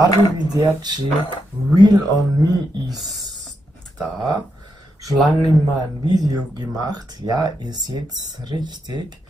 Arrivederci, Real on Me ist da. Schon lange nicht mal ein Video gemacht. Ja, ihr seht's richtig.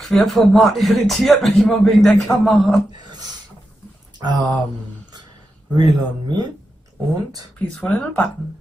Querformat irritiert mich immer wegen der Kamera. Ähm, Real on Me und Peaceful Little Button.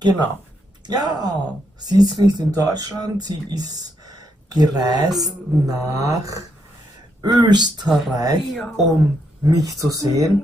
genau. Ja, sie ist nicht in Deutschland, sie ist gereist nach Österreich, um mich zu sehen.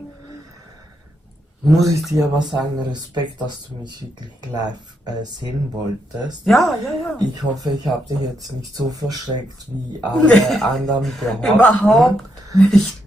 Muss ich dir aber sagen, Respekt, dass du mich wirklich live äh, sehen wolltest. Ja, ja, ja. Ich hoffe, ich habe dich jetzt nicht so verschreckt, wie alle anderen behaupten. Überhaupt nicht.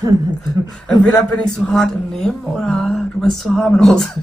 Entweder bin ich so hart im Nehmen oder du bist zu harmlos.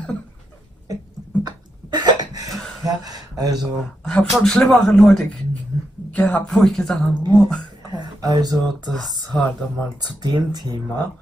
Ja, also, Ich habe schon schlimmere Leute ge- gehabt, wo ich gesagt habe, oh. also das halt einmal zu dem Thema.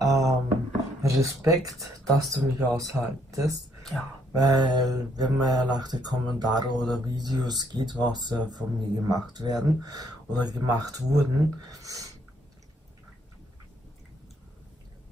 Ähm, Respekt, dass du mich aushaltest. ja. Weil, wenn man ja nach den Kommentaren oder Videos geht, was ja von mir gemacht werden oder gemacht wurden,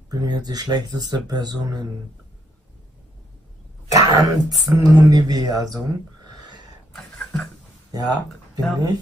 bin ich ja die schlechteste Person im ganzen Universum. Ja, bin Ja. ich.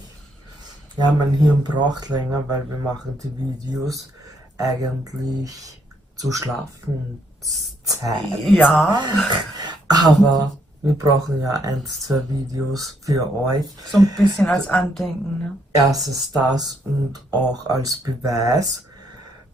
Ja, mein Hirn braucht länger, weil wir machen die Videos eigentlich zu Schlafenszeit. Ja, Aber wir brauchen ja ein, zwei Videos für euch. so ein bisschen als Andenken, ne? Erstens das und auch als Beweis,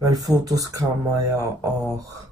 weil Fotos kann man ja auch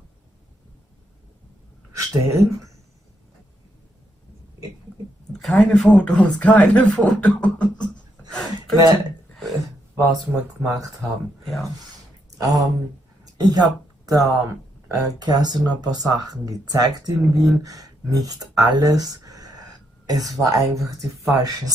stellen. Keine Fotos, keine Fotos. Bitte. Ne, was wir gemacht haben. Ja. Ähm, ich habe da äh, Kerstin ein paar Sachen gezeigt in Wien. Nicht alles. Es war einfach die falsche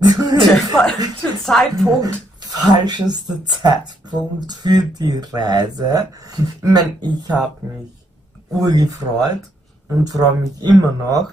Der falsche Zeitpunkt. falscheste Zeitpunkt für die Reise. Ich meine, ich habe mich urgefreut und freue mich immer noch,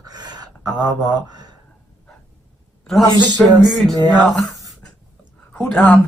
aber Du hast dich bemüht. Ja. Hut ab.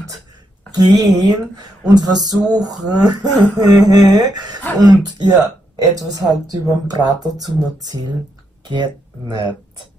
gehen und versuchen und ihr etwas halt über den Prater zu erzählen, geht nicht.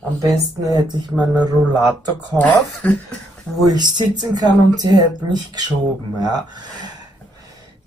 Am besten hätte ich meine Rollator gekauft, wo ich sitzen kann und sie hätte mich geschoben, ja.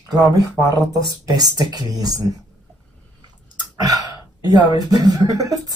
Glaube ich, war das Beste gewesen. Ich habe mich bemüht.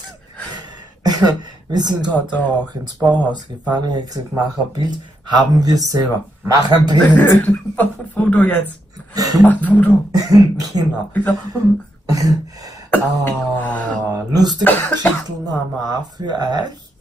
Wir sind heute auch ins Bauhaus gefahren. Ich habe gesagt, mach ein Bild. Haben wir selber. Mach ein Bild. Mach ein Foto jetzt. Du machst ein Foto. genau. Ah, lustige Geschichten haben wir auch für euch.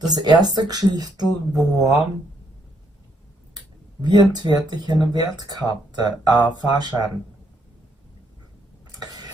Das erste Geschichtel war, wie entwerte ich eine Wertkarte, äh, Fahrschein.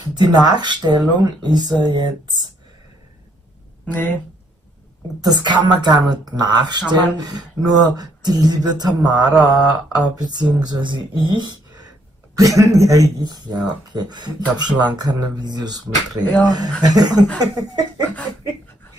Die Nachstellung ist ja jetzt, nee. das kann man gar nicht nachstellen, nur die liebe Tamara, äh, beziehungsweise ich, bin ja ich, ja, okay. Ich habe schon lange keine Videos mit Reden. Ja.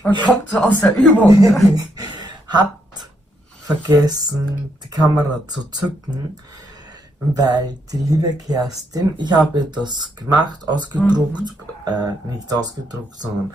Man kommt so aus der Übung. hat vergessen, die Kamera zu zücken, weil die liebe Kerstin, ich habe das gemacht, ausgedruckt, äh, nicht ausgedruckt, sondern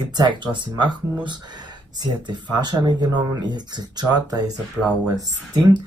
gezeigt, was sie machen muss. Sie hat die Fahrscheine genommen, ich habe gesagt, schau, da ist ein blaues Ding,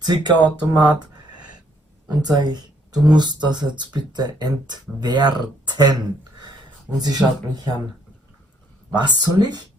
Zickerautomat, und sage ich, du musst das jetzt bitte entwerten. Und sie schaut mich an, was soll ich?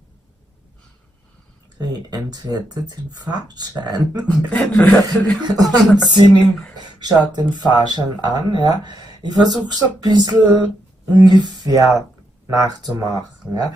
Entwertet den Fahrschein. Und sie nimmt, schaut den Fahrschein an, ja. Ich versuche es ein bisschen ungefähr nachzumachen, ja.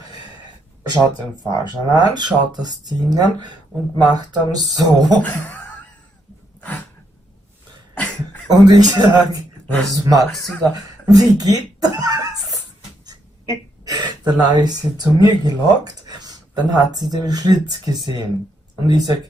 Schaut den Fahrschein an, schaut das Ding an und macht dann so. Und ich sage, was machst du da? Wie geht das? Dann habe ich sie zu mir gelockt, dann hat sie den Schlitz gesehen. Und ich sag,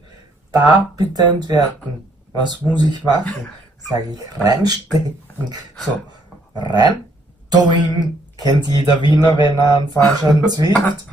da bitte entwerten. Was muss ich machen? Sag ich, reinstecken. So, rein, doing. Kennt jeder Wiener, wenn er einen Fahrschein zwickt.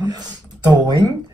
Doing.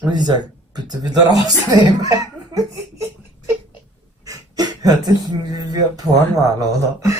Und ich sag, bitte wieder rausnehmen. Hört sich irgendwie wie ein Porno an, oder?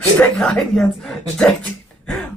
Steck rein jetzt. Steck.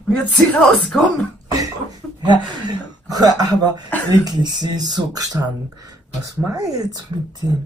Und jetzt zieh raus, komm. Ja, aber wirklich, sie ist so gestanden. Was mache ich jetzt mit dem?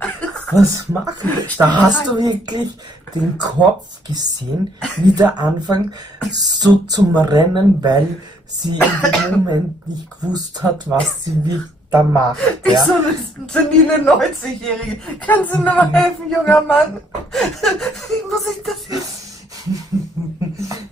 Was mache ich? Da hast du wirklich den Kopf gesehen, wie der anfängt so zum Rennen, weil sie in dem Moment nicht gewusst hat, was sie wie da macht. Ich Ja? so eine senile 90-Jährige. Kannst du mir mal helfen, junger Mann? Wie muss ich das jetzt?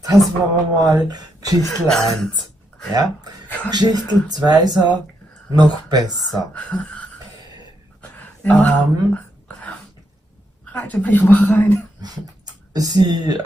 Das war mal Geschichte 1. Ja? Geschichte 2 ist auch noch besser. Ja, Ähm, reite mich mal rein. sie äh,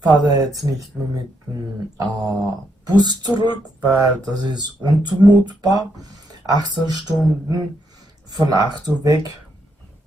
fahrt ja jetzt nicht mehr mit dem äh, Bus zurück, weil das ist unzumutbar. 18 Stunden von 8 Uhr weg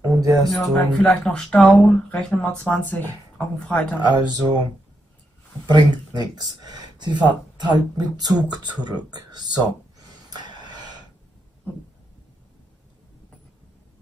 und erst Ja, um, dann vielleicht noch Stau. Rechne mal 20 auf dem Freitag. also bringt nichts. Sie fährt halt mit Zug zurück. So.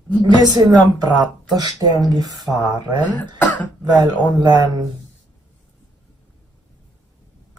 Wir sind am Praterstern gefahren, weil online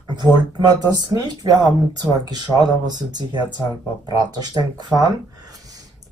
wollte man das nicht. Wir haben zwar geschaut, aber sind sicherheitshalber Praterstern gefahren.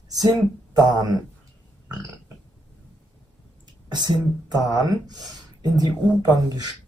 Sind dann sind dann in die U-Bahn gestiegen.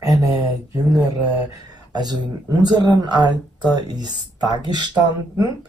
Eine jüngere, also in unserem Alter, ist da gestanden.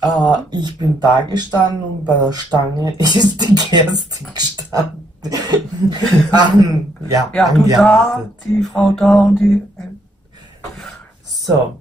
Äh, ich bin da gestanden und bei der Stange ist die Kerstin gestanden. An, ja, Ja, du da, die Frau da und die. So,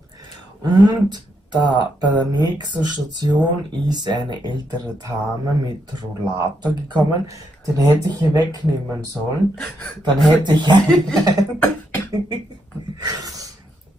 und da bei der nächsten Station ist eine ältere Dame mit Rollator gekommen. Den hätte ich hier wegnehmen sollen. Dann hätte ich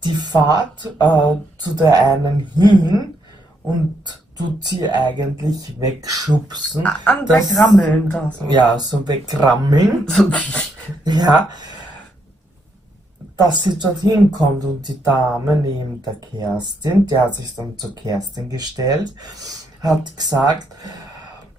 die Fahrt äh, zu der einen hin und tut sie eigentlich wegschubsen. An Das- wegrammeln da so. Ja, so wegrammeln. Ja, dass sie dorthin kommt und die Dame neben der Kerstin, die hat sich dann zu Kerstin gestellt, hat gesagt,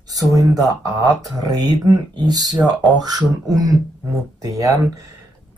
so in der Art reden ist ja auch schon unmodern.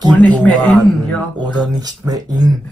Wohl nicht mehr in, ja. Oder nicht mehr in.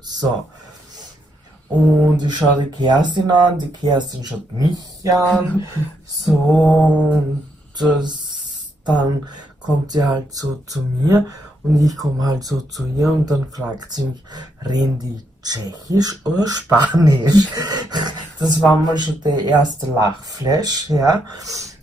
So. Und ich schaue die Kerstin an, die Kerstin schaut mich an. So, und das, dann kommt sie halt so zu mir und ich komme halt so zu ihr und dann fragt sie mich, reden die Tschechisch oder Spanisch? Das war mal schon der erste Lachflash, ja.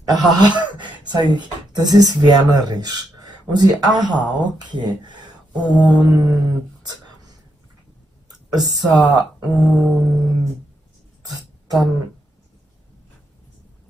Aha, sage ich, das ist Wernerisch. Und sie, aha, okay. Und war, und dann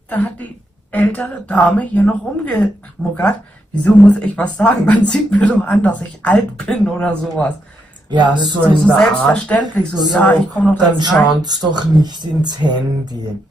Da hat die ältere Dame hier noch rumgemuckert. Wieso muss ich was sagen? Man sieht mir doch an, dass ich alt bin oder sowas. Ja, so, so, so selbstverständlich so. Ja, ich komme noch da Dann schaut's doch nicht ins Handy.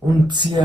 Und sie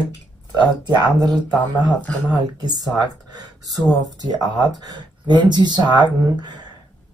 äh, die andere Dame hat dann halt gesagt, so auf die Art, wenn sie sagen,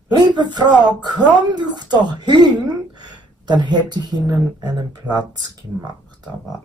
liebe Frau, komm doch hin, dann hätte ich ihnen einen Platz gemacht, aber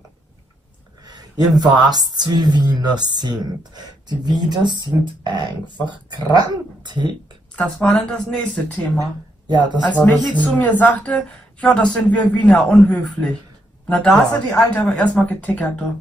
ihr wisst, wie Wiener sind. Die Wiener sind einfach grantig. Das war dann das nächste Thema. Ja, das Als war Michi das zu mir sagte, ja, das sind wir Wiener, unhöflich. Na, da Ja. ist er die Alte aber erstmal getickert, doch.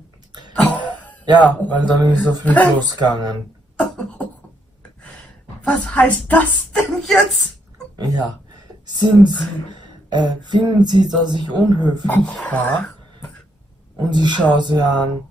Ja, weil dann ist er früh losgegangen. Was heißt das denn jetzt? Ja. Sind Sie, äh, finden Sie, dass ich unhöflich war? Und ich schaue sie an.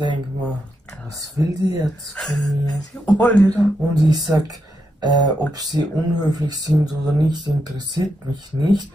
Denk mal, was will die jetzt von mir? Und ich sag, äh, ob sie unhöflich sind oder nicht, interessiert mich nicht.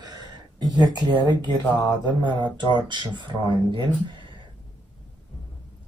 Ich erkläre gerade meiner deutschen Freundin,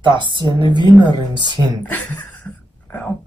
dass sie eine Wienerin sind. Ja,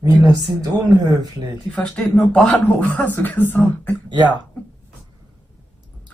Wiener sind unhöflich. die versteht nur Bahnhof, hast du gesagt. Ja.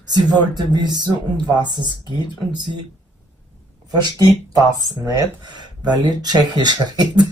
Sie wollte wissen, um was es geht und sie versteht das nicht, weil ihr Tschechisch redet.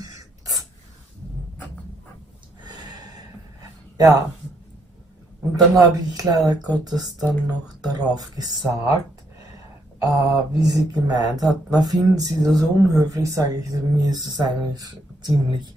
Ja. Und dann habe ich leider Gottes dann noch darauf gesagt, äh, wie sie gemeint hat, na finden Sie das unhöflich, sage ich, mir ist es eigentlich ziemlich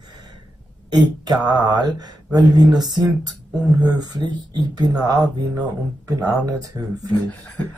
egal, weil Wiener sind unhöflich, ich bin auch Wiener und bin auch nicht höflich.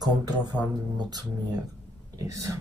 Kommt drauf an, wie man zu mir ist.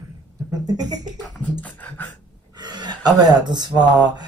Aber ja, das war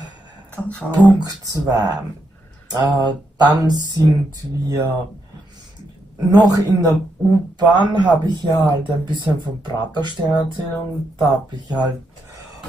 Punkt 2. Äh, dann sind wir noch in der U-Bahn, habe ich ja halt ein bisschen vom Praterstern erzählt und da habe ich halt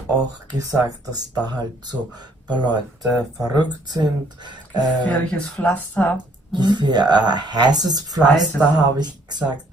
auch gesagt, dass da halt so ein paar Leute verrückt sind. Äh, gefährliches Pflaster. Hm? Gefähr äh, heißes Pflaster, habe ich gesagt.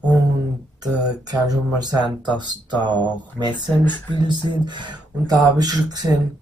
Und äh, kann schon mal sein, dass da auch Messer im Spiel sind. Und da habe ich schon gesehen,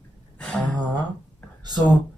aha, so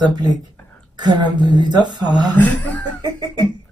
der Blick, können wir wieder fahren?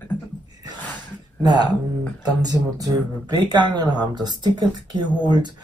Na, und dann sind wir zur ÖBB gegangen, haben das Ticket geholt.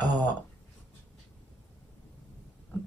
Äh,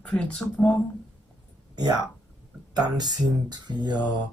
Für den Zug morgen. Ja, dann sind wir,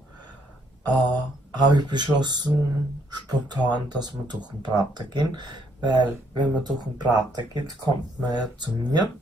äh, habe ich beschlossen, spontan, dass wir durch den Prater gehen, weil wenn man durch den Prater geht, kommt man ja zu mir.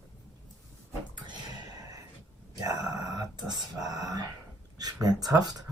Ja, das war schmerzhaft.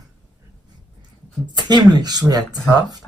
Ziemlich schmerzhaft,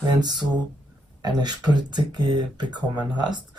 wenn du eine Spritze bekommen hast,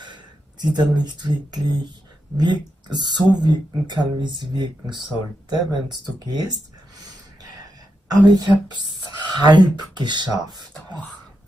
die dann nicht wirklich wirk so wirken kann, wie sie wirken sollte, wenn du gehst. Aber ich habe halb geschafft.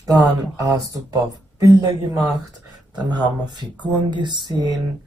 Dann hast du ein paar Bilder gemacht, dann haben wir Figuren gesehen,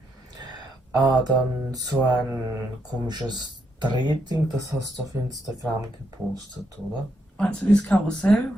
äh, dann so ein komisches Drehding, das hast du auf Instagram gepostet, oder? Meinst du dieses Karussell?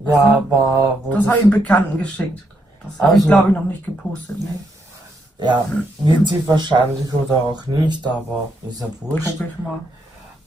Ja, Aha. war. Wo Das habe ich einem Bekannten geschickt. Das habe ich, Also- glaube ich, noch nicht gepostet. Nee. ja, wird sie wahrscheinlich oder auch nicht, aber ist ja wurscht. Guck ich mal.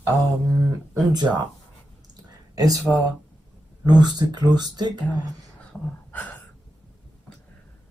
Ähm, und ja, es war lustig, lustig. Ja.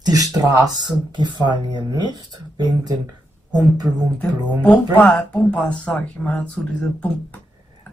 Die Straßen gefallen ihr nicht, wegen den Humpel, Wumpel, Den Humpel. Bumper, Bumpers sage ich immer dazu, diese Bump.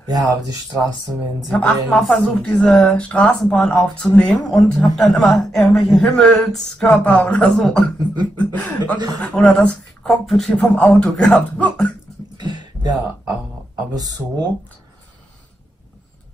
Ja, aber die Straßen, wenn sie Ich habe achtmal versucht, diese Straßenbahn aufzunehmen und habe dann immer irgendwelche Himmelskörper oder so. Und, oder das Cockpit hier vom Auto gehabt. Ja, aber so,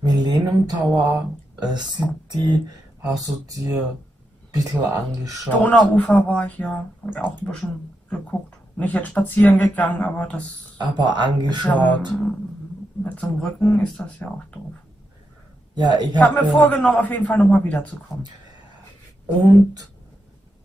Millennium Tower, äh, City, hast du dir ein bisschen angeschaut. Donauufer war ich ja. Habe ich auch ein bisschen geguckt. Nicht jetzt spazieren gegangen, aber das. Aber angeschaut. Mit so einem Rücken ist das ja auch doof. Ja, ich Ich habe habe mir vorgenommen, auf jeden Fall nochmal wiederzukommen. Und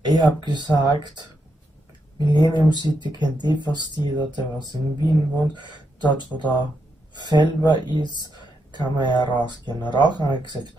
ich habe gesagt, Millennium City kennt eh fast jeder, der was in Wien wohnt. Dort, wo der Felber ist, kann man ja rausgehen rauchen. Habe ich gesagt,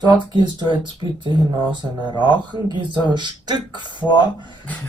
dort gehst du jetzt bitte hinaus eine rauchen, gehst ein Stück vor,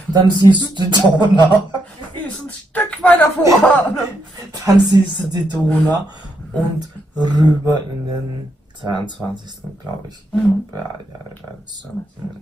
dann siehst du die Donau. Die ist ein Stück weiter vor. Dann siehst du die Donau und rüber in den 22. glaube ich. Mhm. Ja, ja, ja, so in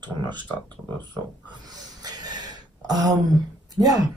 Donaustadt oder so. Ähm, ja.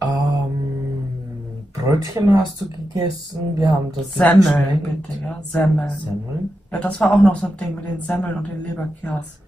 Ähm, Brötchen hast du gegessen. Wir haben das Semmeln, bitte, ja. Semmeln. Semmeln? Ja, das war auch noch so ein Ding mit den Semmeln und den Leberkärs.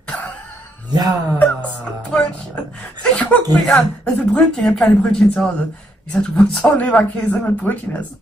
Ja. Brötchen. Sie guckt mich an. Das sind Brötchen, ich habe keine Brötchen zu Hause. Ich sag, du wolltest auch Leberkäse mit Brötchen essen.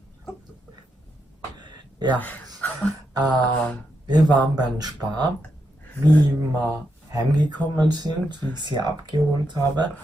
Ja. äh, wir waren beim Spar, wie wir heimgekommen sind, wie ich sie abgeholt habe,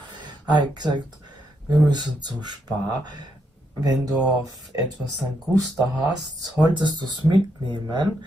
habe ich gesagt, wir müssen zum Spar. Wenn du auf etwas Angusta hast, solltest du es mitnehmen,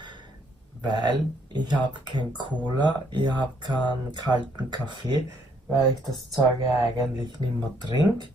weil ich habe kein Cola, ich habe keinen kalten Kaffee, weil ich das Zeug ja eigentlich nicht mehr trinke.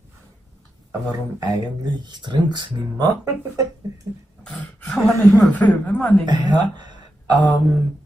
Warum eigentlich? Ich trinke es nicht mehr. Wenn man nicht mehr will, will man nicht mehr. Ja, ähm,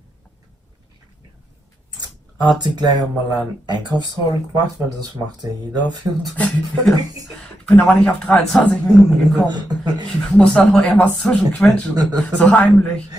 hat sie gleich einmal einen Einkaufshaul gemacht, weil das macht ja jeder auf YouTube. Ich bin aber nicht auf 23 Minuten gekommen. Ich muss da noch irgendwas zwischenquetschen. So heimlich.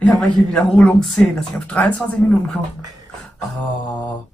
Irgendwelche Wiederholungsszenen, dass ich auf 23 Minuten komme. Ah.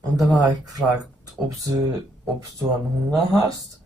und dann habe ich gefragt, ob, sie, ob du einen Hunger hast.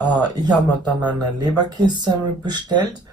Äh, ich habe mir dann eine Leberkässemmel bestellt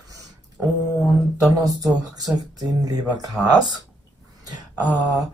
und dann hast du gesagt, den Leberkas. Äh,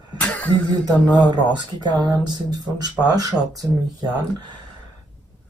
wie wir dann rausgegangen sind von Spaß, schaut sie mich an.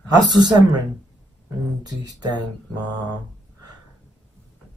Hast du Semmeln? Und ich denk mal,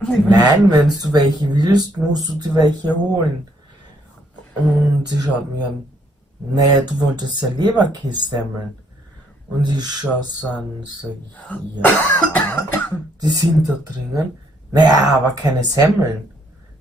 nein, wenn du welche willst, musst du dir welche holen. Und sie schaut mich an, naja, du wolltest ja Leberkässemmeln. Und ich schaue an, sag ich, ja, die sind da drinnen. Naja, aber keine Semmeln.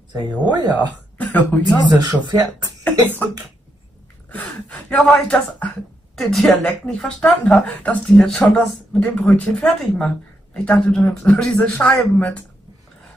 Sag ich, oh ja, Oh, die ja. ist ja schon fertig. ja, weil ich das, den Dialekt nicht verstanden habe, dass die jetzt schon das mit dem Brötchen fertig macht. Ich dachte, du nimmst nur diese Scheiben mit.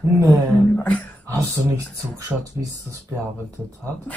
Nee. Hast du nicht zugeschaut, wie es das bearbeitet hat?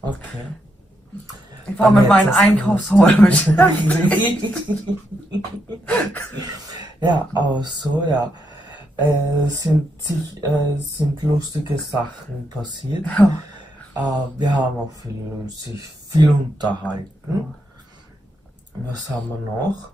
Okay. Ich war mit meinen Einkaufsholen mit. ja, aber so, ja. Äh, sind, sich, äh, sind lustige Sachen passiert. Äh, wir haben auch viel, sich viel unterhalten. Was haben wir noch?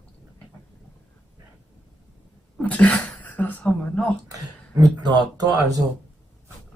Was haben wir noch? Mit Notto, also,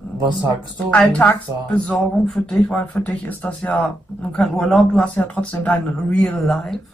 was sagst du? Alltagsbesorgung für dich, weil für dich ist das ja nun kein Urlaub, du hast ja trotzdem dein Real Life.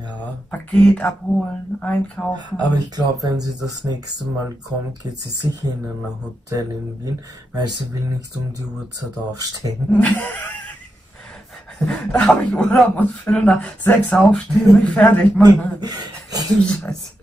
Ja, Paket abholen, einkaufen. aber ich glaube, wenn sie das nächste Mal kommt, geht sie sicher in ein Hotel in Wien, weil sie will nicht um die Uhrzeit aufstehen. Da habe ich Urlaub und Viertel nach sechs aufstehen, mich fertig machen. Scheiße.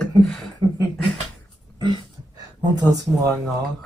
Und das morgen auch.